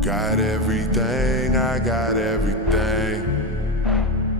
Got everything, I got everything.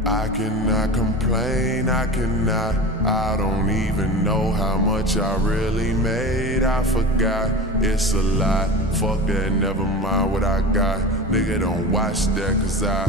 I cannot complain, I cannot. I don't even know how much I really made. I forgot, it's a lot. Fuck that, never mind what I got. Nigga, don't watch that, cause I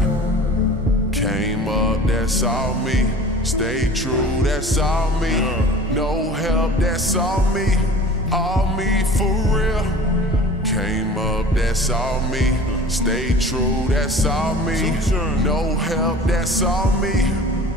came up, that's all me. Stay true, that's all me. No help, that's all me. All me for real. Came up, that's all me. Stay true, that's all me. No help, that's all me.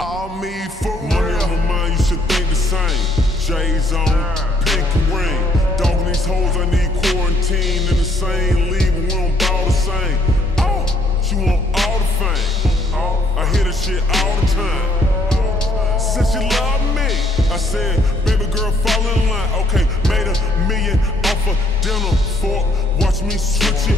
All me for Money on real. my mind, you should think the same. J's on, pink ring. Dogging these hoes, I need quarantine in the same league, but we don't ball the same. Oh, she want all the fame. Oh, I hear this shit all the time. Since she love me. I said, baby girl, fall in line. Okay, made a million off a dinner fork. Watch me switch it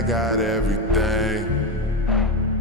I got everything.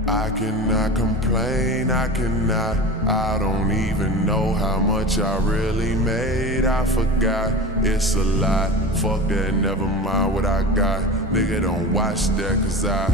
I cannot complain, I cannot. I don't even know how much I really made. I forgot, it's a lot. Fuck that, never mind what I got. Nigga, don't watch that, cause I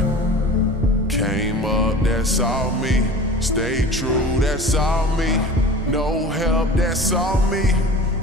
came up, that's all me. Stay true, that's all me. No help, that's all me.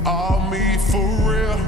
All me for real.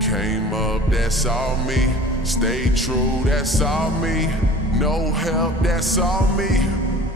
Came up, that's all me. Stay true, that's all me. No help, that's all me.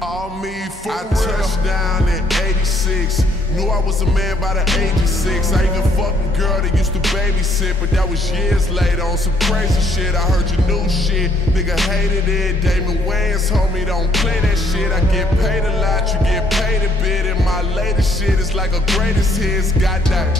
All me for I real. touched down in 86. Knew I was a man by the age of six. I even fucked a girl that used to babysit, but that was years later on some crazy shit. I heard your new shit. Nigga hated it. Damon Wayans told me don't play that shit. I get paid a lot, you get paid a bit. And my latest shit is like a greatest hits. Goddamn.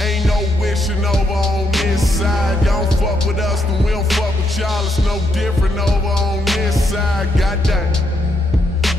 Ain't no wishing over on this side. Y'all don't fuck with us, then we don't fuck with y'all. It's no different over on this side. Goddamn.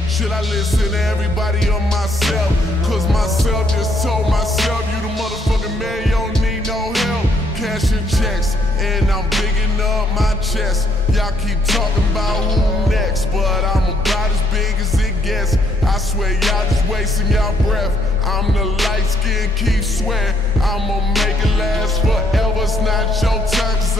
Should I listen to everybody or myself? Cause myself just told myself, you the motherfucking man, you don't need no help. Cashing checks, and I'm bigging up my chest. Y'all keep talking about who next, but I'm about as big as it gets. I swear y'all just wasting y'all breath. I'm the light skin, Keith Sweat. I'ma make it last forever. It's not your time, cause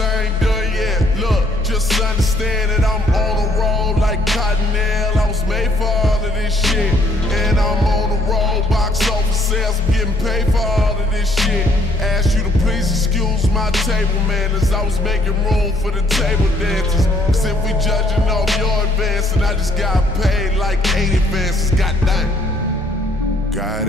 I ain't done yet. Look, just understand that I'm on a roll like Cottonelle. I was made for all of this shit. And I'm on the roll, box office sales. I'm getting paid for all of this shit. Ask you to please excuse my table manners. I was making room for the table dancers. Cause if we judging off your advance, and I just got paid like eight advances, goddamn. Got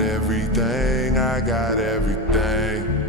everything, I got everything.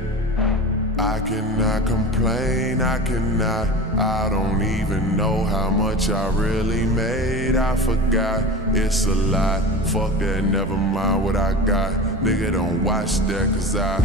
I cannot complain, I cannot. I don't even know how much I really made. I forgot, it's a lot. Fuck that, never mind what I got. Nigga, don't watch that, cause I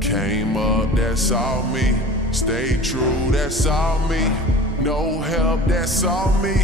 came up, that's all me. Stay true, that's all me. No help, that's all me.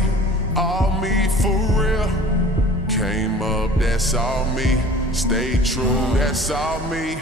All me for real. Came up, that's all me. Stay true, that's all me.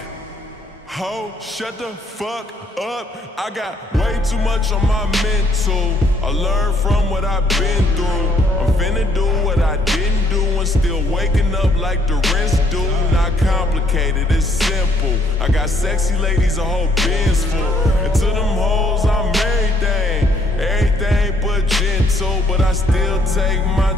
Ho, shut the fuck up. I got way too much on my mental. I learned from what I've been through. I'm finna do what I didn't do and still waking up like the rest do. Not complicated, it's simple. I got sexy ladies, a whole Benz full. And to them hoes, I'm everything. Everything but gentle, but I still take my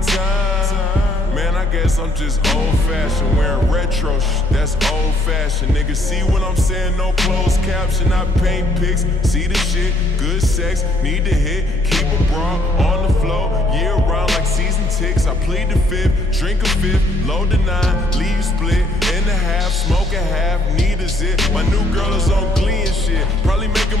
time. Man, I guess I'm just old fashioned. Wearing retro sh- that's old fashioned. Niggas see what I'm saying, no closed caption. I paint pics, see the shit, good sex, need to hit. Keep a bra on the floor, year round like season ticks. I plead the fifth, drink a fifth, load the nine, leave split in the half, smoke a half, need a zip. My new girl is on glee and shit. Probably making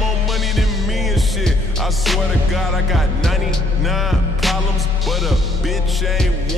more money than me and shit. I swear to God, I got 99 problems, but a bitch ain't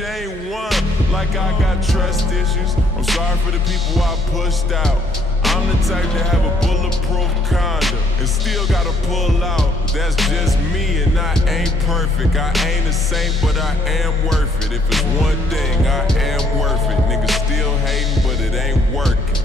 Ain't one like I got trust issues. I'm sorry for the people I pushed out. I'm the type to have a bulletproof condom and still gotta pull out. That's just me, and I ain't perfect. I ain't a saint, but I am worth it. If it's one thing, I am worth it. Niggas still hating, but it ain't working.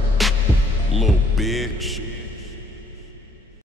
Little bitch.